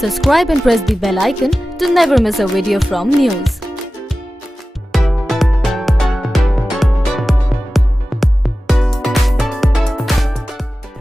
Subscribe and press the bell icon to never miss a video from NYOOOZ.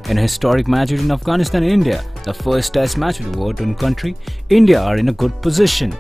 In a historic match between Afghanistan and India, the first test match of the war torn country, India are in a good position.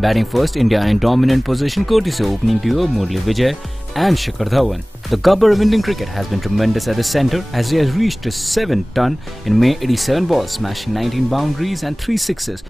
Batting first, India in dominant position courtesy opening duo Murali Vijay and Shikhar Dhawan. The Gabbar of Indian cricket has been tremendous at the centre as he has reached his 7th ton in May 87 balls, smashing 19 boundaries and 3 sixes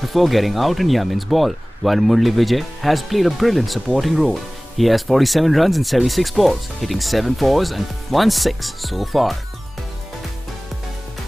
before getting out in Yamin's ball, while Murali Vijay has played a brilliant supporting role. He has 47 runs in 76 balls, hitting 7 fours and 1 6 so far.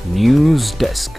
News Desk